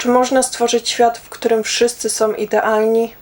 Czy można stworzyć świat, w którym wszyscy są idealni?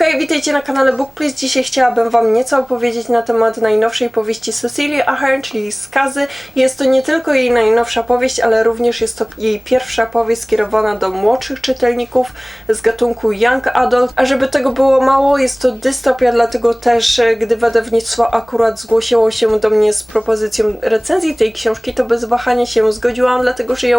Witajcie na kanale Book Please. Dzisiaj chciałabym Wam nieco opowiedzieć na temat najnowszej powieści Cecily Ahern, czyli Skazy. Jest to nie tylko jej najnowsza powieść, ale również jest to jej pierwsza powieść skierowana do młodszych czytelników z gatunku Young Adult. A żeby tego było mało, jest to dystopia, dlatego też, e, gdy wydawnictwo akurat zgłosiło się do mnie z propozycją recenzji tej książki, to bez wahania się zgodziłam, dlatego że ja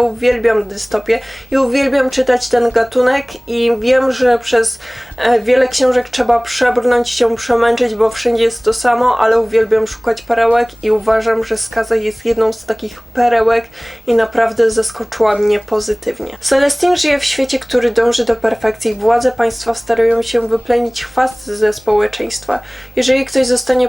uwielbiam dystopię i uwielbiam czytać ten gatunek i wiem, że przez e, wiele książek trzeba przebrnąć się, przemęczyć, bo wszędzie jest to samo, ale uwielbiam szukać perełek i uważam, że Skaza jest jedną z takich perełek i naprawdę zaskoczyła mnie pozytywnie. Celestine żyje w świecie, który dąży do perfekcji. Władze państwa starają się wyplenić chwast ze społeczeństwa. Jeżeli ktoś zostanie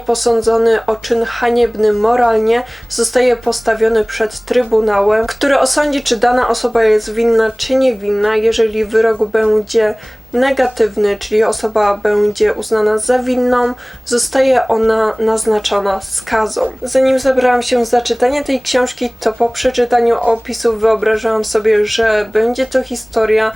posądzony o czyn haniebny moralnie, zostaje postawiony przed trybunałem, który osądzi, czy dana osoba jest winna, czy niewinna. Jeżeli wyrok będzie negatywny, czyli osoba będzie uznana za winną, zostaje ona naznaczona skazą. Zanim zabrałam się za czytanie tej książki, to po przeczytaniu opisów wyobrażałam sobie, że będzie to historia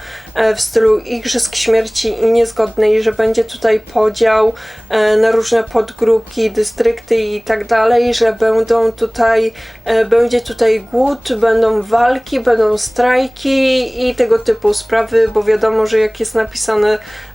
e, w stylu Igrzysk Śmierci i Niezgodnej, że będzie tutaj podział e, na różne podgrupki, dystrykty i tak dalej, że będą tutaj, e, będzie tutaj głód, będą walki, będą strajki i tego typu sprawy, bo wiadomo, że jak jest napisane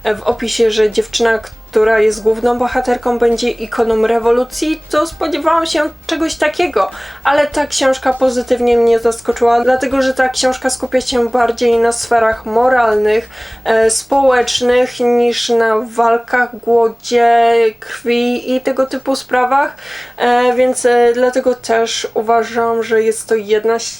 w opisie, że dziewczyna, która jest główną bohaterką, będzie ikoną rewolucji, to spodziewałam się czegoś takiego. Ale ta książka pozytywnie mnie zaskoczyła, dlatego że ta książka skupia się bardziej na sferach moralnych, e, społecznych, niż na walkach, głodzie, krwi i tego typu sprawach. E, więc e, dlatego też uważam, że jest to jedna z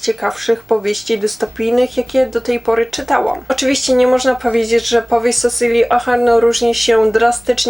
ciekawszych powieści dystopijnych, jakie do tej pory czytałam. Oczywiście nie można powiedzieć, że powieść Cecily Ahern różni się drastycznie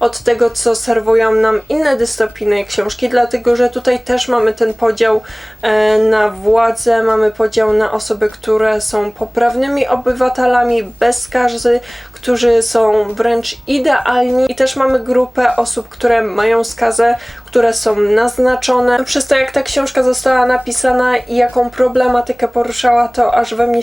od tego, co serwują nam inne dystopijne książki, dlatego że tutaj też mamy ten podział e, na władzę, mamy podział na osoby, które są poprawnymi obywatelami, bez skazy, którzy są wręcz idealni i też mamy grupę osób, które mają skazę, które są naznaczone. Przez to, jak ta książka została napisana i jaką problematykę poruszała, to aż we mnie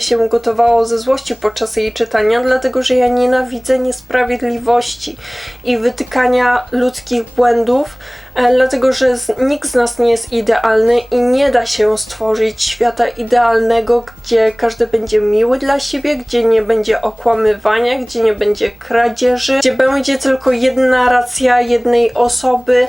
się gotowało ze złości podczas jej czytania, dlatego że ja nienawidzę niesprawiedliwości i wytykania ludzkich błędów, dlatego że nikt z nas nie jest idealny i nie da się stworzyć świata idealnego, gdzie każdy będzie miły dla siebie, gdzie nie będzie okłamywania, gdzie nie będzie kradzieży, gdzie będzie tylko jedna racja jednej osoby,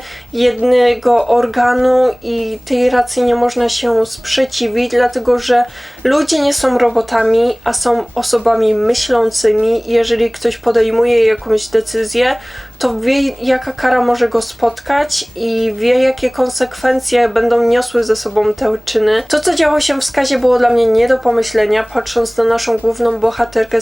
jednego organu i tej racji nie można się sprzeciwić, dlatego że ludzie nie są robotami, a są osobami myślącymi. Jeżeli ktoś podejmuje jakąś decyzję, to wie, jaka kara może go spotkać i wie, jakie konsekwencje będą niosły ze sobą te czyny. To, co działo się w skazie, było dla mnie nie do pomyślenia, patrząc na naszą główną bohaterkę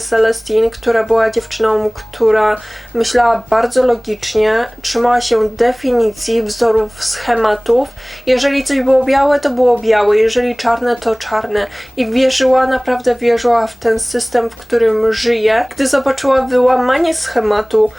Celestine, która była dziewczyną, która myślała bardzo logicznie, trzymała się definicji, wzorów, schematów. Jeżeli coś było białe, to było białe, jeżeli czarne, to czarne. I wierzyła, naprawdę wierzyła w ten system, w którym żyje. Gdy zobaczyła wyłamanie schematu,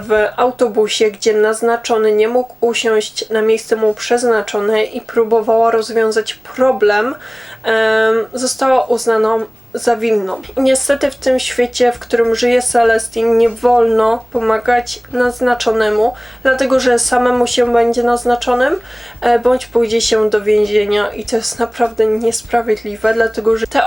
w autobusie, gdzie naznaczony nie mógł usiąść na miejsce mu przeznaczone i próbowała rozwiązać problem, em, została uznaną za winną. I niestety w tym świecie, w którym żyje Celestine, nie wolno pomagać naznaczonemu, dlatego że samemu się będzie naznaczonym, e, bądź pójdzie się do więzienia i to jest naprawdę niesprawiedliwe, dlatego że te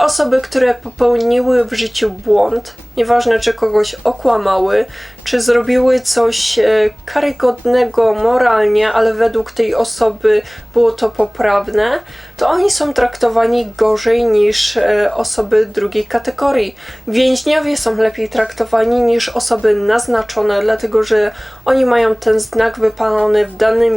osoby, które popełniły w życiu błąd, nieważne czy kogoś okłamały, czy zrobiły coś e, karygodnego moralnie, ale według tej osoby było to poprawne, to oni są traktowani gorzej niż e, osoby drugiej kategorii. Więźniowie są lepiej traktowani niż osoby naznaczone, dlatego że oni mają ten znak wypalony w danym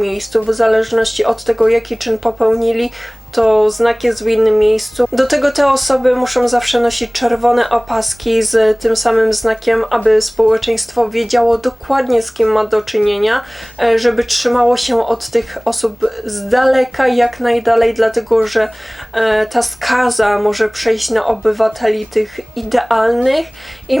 miejscu, w zależności od tego, jaki czyn popełnili, to znak jest w innym miejscu. Do tego te osoby muszą zawsze nosić czerwone opaski z tym samym znakiem, aby społeczeństwo wiedziało dokładnie z kim ma do czynienia, e, żeby trzymało się od tych osób z daleka, jak najdalej, dlatego że e, ta skaza może przejść na obywateli tych idealnych i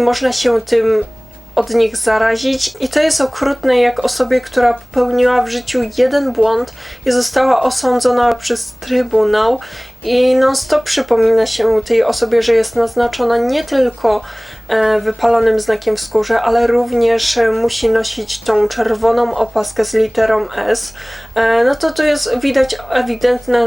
można się tym od nich zarazić. I to jest okrutne, jak osobie, która popełniła w życiu jeden błąd i została osądzona przez trybunał i non-stop przypomina się tej osobie, że jest naznaczona nie tylko e, wypalonym znakiem w skórze, ale również e, musi nosić tą czerwoną opaskę z literą S, e, no to tu jest widać ewidentne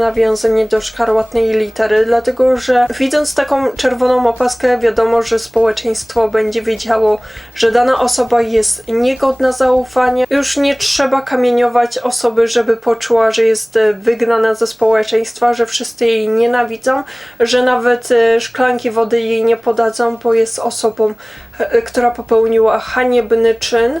nawiązanie do szkarłatnej litery, dlatego że widząc taką czerwoną opaskę wiadomo, że społeczeństwo będzie wiedziało, że dana osoba jest niegodna zaufania. Już nie trzeba kamieniować osoby, żeby poczuła, że jest wygnana ze społeczeństwa, że wszyscy jej nienawidzą, że nawet e, szklanki wody jej nie podadzą, bo jest osobą, e, która popełniła haniebny czyn.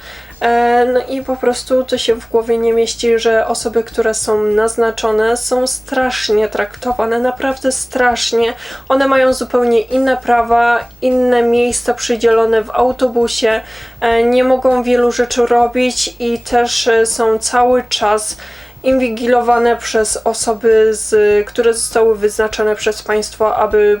E, No i po prostu to się w głowie nie mieści, że osoby, które są naznaczone, są strasznie traktowane, naprawdę strasznie. One mają zupełnie inne prawa, inne miejsca przydzielone w autobusie, e, nie mogą wielu rzeczy robić i też e, są cały czas inwigilowane przez osoby, z, które zostały wyznaczone przez państwo, aby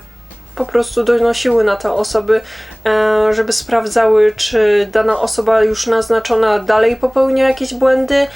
po prostu donosiły na te osoby, e, żeby sprawdzały, czy dana osoba już naznaczona dalej popełnia jakieś błędy,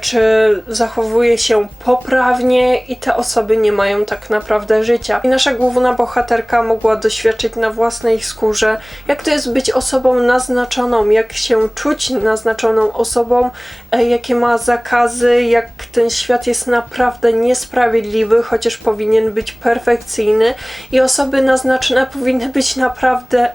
czy zachowuje się poprawnie i te osoby nie mają tak naprawdę życia. I nasza główna bohaterka mogła doświadczyć na własnej skórze, jak to jest być osobą naznaczoną, jak się czuć naznaczoną osobą, e, jakie ma zakazy, jak ten świat jest naprawdę niesprawiedliwy, chociaż powinien być perfekcyjny i osoby naznaczone powinny być naprawdę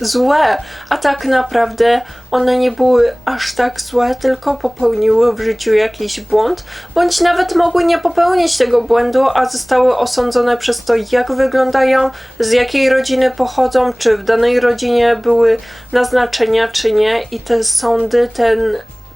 złe, a tak naprawdę one nie były aż tak złe, tylko popełniły w życiu jakiś błąd, bądź nawet mogły nie popełnić tego błędu, a zostały osądzone przez to, jak wyglądają, z jakiej rodziny pochodzą, czy w danej rodzinie były naznaczenia, czy nie. I te sądy, ten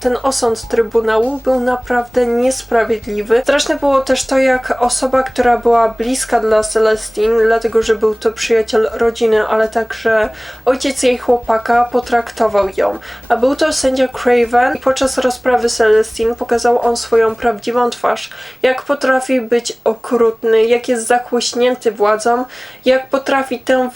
ten osąd Trybunału był naprawdę niesprawiedliwy. Straszne było też to, jak osoba, która była bliska dla Celestine, dlatego że był to przyjaciel rodziny, ale także ojciec jej chłopaka, potraktował ją. A był to sędzia Craven i podczas rozprawy Celestine pokazał on swoją prawdziwą twarz. Jak potrafi być okrutny, jak jest zakłyśnięty władzą, jak potrafi tę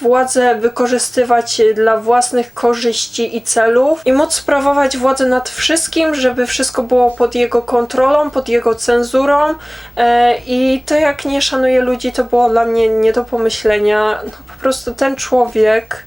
władzę wykorzystywać dla własnych korzyści i celów i móc sprawować władzę nad wszystkim, żeby wszystko było pod jego kontrolą, pod jego cenzurą e, i to jak nie szanuje ludzi to było dla mnie nie do pomyślenia. No po prostu ten człowiek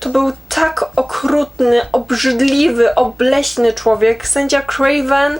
to był tak okrutny, obrzydliwy, obleśny człowiek. Sędzia Craven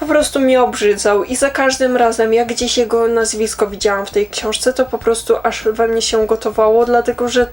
po prostu mnie obrzydzał i za każdym razem, jak gdzieś jego nazwisko widziałam w tej książce, to po prostu aż we mnie się gotowało, dlatego że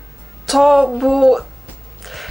to był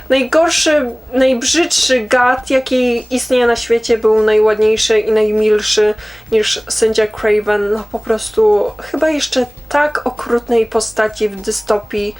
najgorszy, najbrzydszy gad, jaki istnieje na świecie, był najładniejszy i najmilszy niż sędzia Craven. No po prostu chyba jeszcze tak okrutnej postaci w dystopii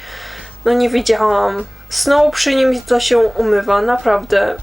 no nie widziałam. Snow przy nim to się umywa, naprawdę.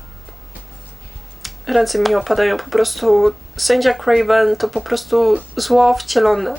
Ręce mi opadają, po prostu sędzia Craven to po prostu zło wcielone.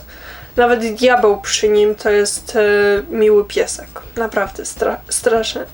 Nawet diabeł przy nim to jest e, miły piesek. Naprawdę stra- straszny.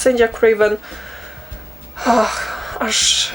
Sędzia Craven. Ach, aż.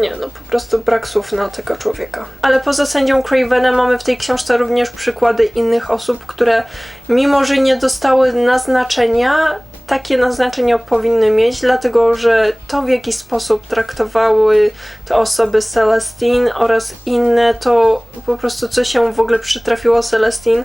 Nie, no po prostu brak słów na tego człowieka. Ale poza sędzią Cravenem mamy w tej książce również przykłady innych osób, które mimo, że nie dostały naznaczenia, takie naznaczenia powinny mieć, dlatego że to w jaki sposób traktowały te osoby Celestine oraz inne, to po prostu co się w ogóle przytrafiło Celestine,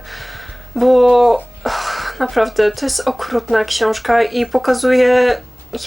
ach, naprawdę to jest okrutna książka i pokazuje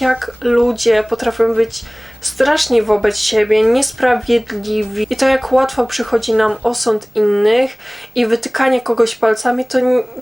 jak ludzie potrafią być strasznie wobec siebie, niesprawiedliwi. I to jak łatwo przychodzi nam osąd innych i wytykanie kogoś palcami, to,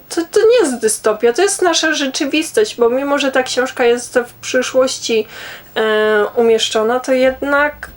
to, to nie jest dystopia, to jest nasza rzeczywistość, bo mimo, że ta książka jest w przyszłości e, umieszczona, to jednak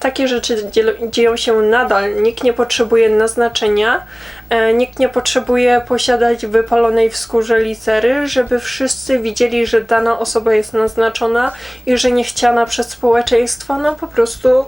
takie rzeczy dzieją się nadal. Nikt nie potrzebuje naznaczenia, e, nikt nie potrzebuje posiadać wypalonej w skórze litery, żeby wszyscy widzieli, że dana osoba jest naznaczona i że niechciana przez społeczeństwo. No po prostu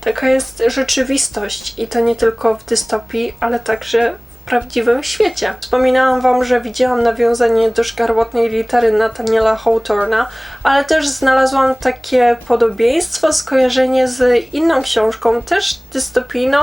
taka jest rzeczywistość i to nie tylko w dystopii, ale także prawdziwym świecie. Wspominałam Wam, że widziałam nawiązanie do szkarłatnej litery Nathaniela Hawthorna, ale też znalazłam takie podobieństwo, skojarzenie z inną książką, też dystopijną,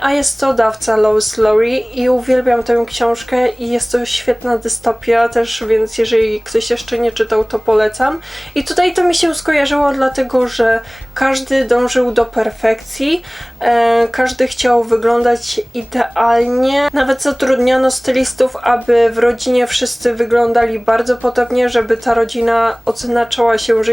a jest to dawca Lois Lowry i uwielbiam tę książkę i jest to świetna dystopia też, więc jeżeli ktoś jeszcze nie czytał, to polecam. I tutaj to mi się skojarzyło dlatego, że każdy dążył do perfekcji, e, każdy chciał wyglądać idealnie. Nawet zatrudniono stylistów, aby w rodzinie wszyscy wyglądali bardzo podobnie, żeby ta rodzina odznaczała się, że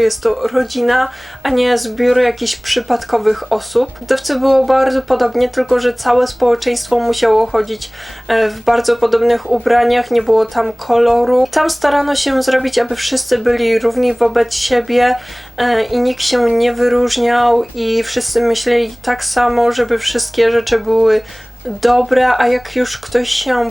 jest to rodzina, a nie zbiór jakichś przypadkowych osób. W dawce było bardzo podobnie, tylko że całe społeczeństwo musiało chodzić e, w bardzo podobnych ubraniach, nie było tam koloru. Tam starano się zrobić, aby wszyscy byli równi wobec siebie e, i nikt się nie wyróżniał i wszyscy myśleli tak samo, żeby wszystkie rzeczy były dobre, a jak już ktoś się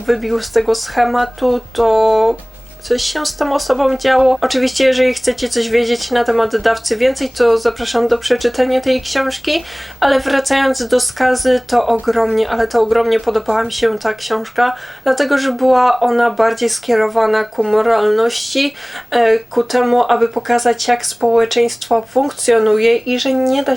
wybił z tego schematu, to coś się z tą osobą działo. Oczywiście, jeżeli chcecie coś wiedzieć na temat dawcy więcej, to zapraszam do przeczytania tej książki, ale wracając do skazy, to ogromnie, ale to ogromnie podobała mi się ta książka, dlatego, że była ona bardziej skierowana ku moralności, e, ku temu, aby pokazać, jak społeczeństwo funkcjonuje i że nie da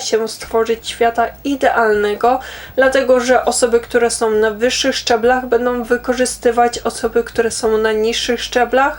się stworzyć świata idealnego, dlatego, że osoby, które są na wyższych szczeblach, będą wykorzystywać osoby, które są na niższych szczeblach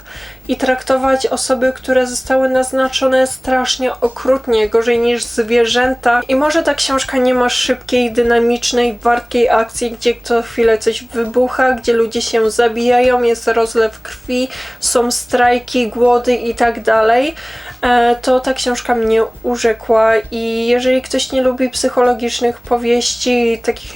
i traktować osoby, które zostały naznaczone strasznie okrutnie, gorzej niż zwierzęta. I może ta książka nie ma szybkiej, dynamicznej, wartkiej akcji, gdzie co chwilę coś wybucha, gdzie ludzie się zabijają, jest rozlew krwi, są strajki, głody i tak dalej. E, To ta książka mnie urzekła i jeżeli ktoś nie lubi psychologicznych powieści, takich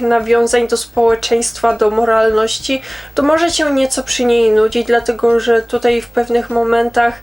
nawiązań do społeczeństwa, do moralności, to może się nieco przy niej nudzić, dlatego że tutaj w pewnych momentach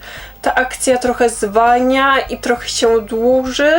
ta akcja trochę zwalnia i trochę się dłuży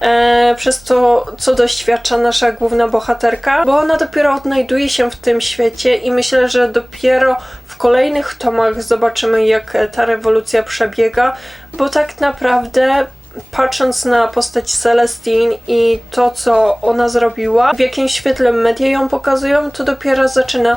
e, przez to, co doświadcza nasza główna bohaterka, bo ona dopiero odnajduje się w tym świecie i myślę, że dopiero w kolejnych tomach zobaczymy, jak ta rewolucja przebiega, bo tak naprawdę patrząc na postać Celestine i to, co ona zrobiła, w jakim świetle media ją pokazują, to dopiero zaczyna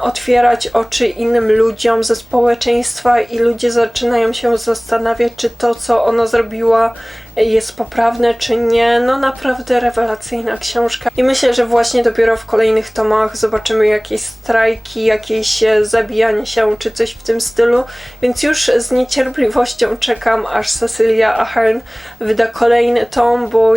otwierać oczy innym ludziom ze społeczeństwa i ludzie zaczynają się zastanawiać, czy to, co ona zrobiła, jest poprawne, czy nie. No naprawdę rewelacyjna książka. I myślę, że właśnie dopiero w kolejnych tomach zobaczymy jakieś strajki, jakieś e, zabijanie się, czy coś w tym stylu. Więc już z niecierpliwością czekam, aż Cecilia Ahern wyda kolejny tom, bo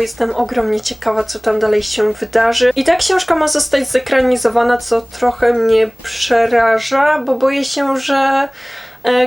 jestem ogromnie ciekawa, co tam dalej się wydarzy. I ta książka ma zostać zekranizowana, co trochę mnie przeraża, bo boję się, że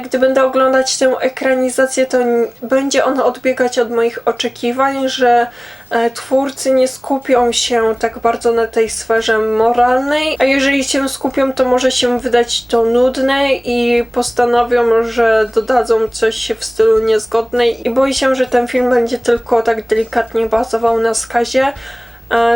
gdy będę oglądać tę ekranizację, to będzie ona odbiegać od moich oczekiwań, że e, twórcy nie skupią się tak bardzo na tej sferze moralnej, a jeżeli się skupią, to może się wydać to nudne i postanowią, że dodadzą coś w stylu niezgodnej. I boję się, że ten film będzie tylko tak delikatnie bazował na skazie, e,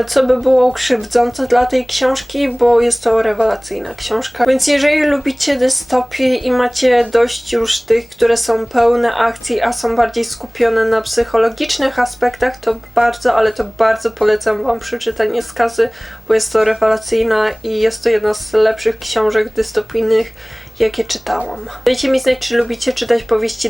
co by było krzywdzące dla tej książki, bo jest to rewelacyjna książka. Więc jeżeli lubicie dystopie i macie dość już tych, które są pełne akcji, a są bardziej skupione na psychologicznych aspektach, to bardzo, ale to bardzo polecam Wam przeczytanie skazy, bo jest to rewelacyjna i jest to jedna z lepszych książek dystopijnych, jakie czytałam. Dajcie mi znać, czy lubicie czytać powieści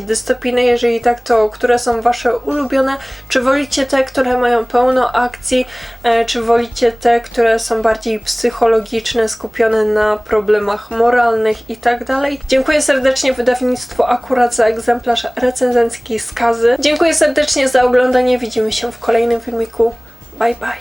dystopijne, jeżeli tak, to które są wasze ulubione? Czy wolicie te, które mają pełno akcji, e, czy wolicie te, które są bardziej psychologiczne, skupione na problemach moralnych i tak dalej? Dziękuję serdecznie wydawnictwu akurat za egzemplarz recenzencki skazy. Dziękuję serdecznie za oglądanie, widzimy się w kolejnym filmiku. Bye bye.